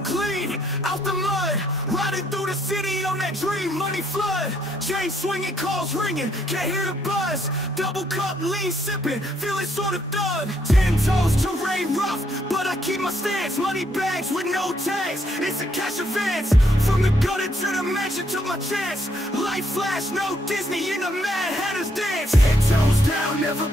clean, out the mud. Riding through the city on that dream, money flood. Chain swinging, calls ringing, can't hear the buzz. Double cup, lean sipping, feeling sort of thug Ten toes, terrain rough, but I keep my stance. Money bags with no tags, it's a cash advance. From the gutter to the mansion, took my chance. Light flash, no Disney in the Mad Hatter's dance. Ten toes down, never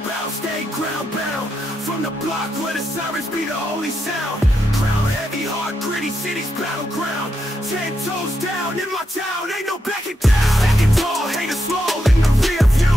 bow, stay ground bound. From the block where the sirens be the only sound. Crown heavy, hard, city's battleground. Ten toes down in my town, ain't no backing down. Stacking tall, hanging small in the rear view.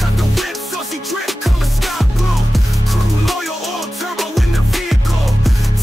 Cut the whip, saucy drip, color sky blue. Crew loyal, all turbo in the vehicle.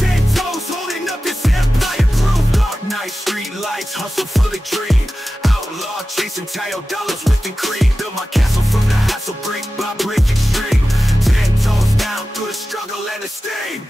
Ten toes holding up this empire proof. Dark night, street lights, hustle for the dream. Outlaw, chasing tail dollars with the cream. Build my castle from the hassle, brick by brick, extreme. Ten toes down through the struggle and the stain.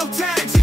no time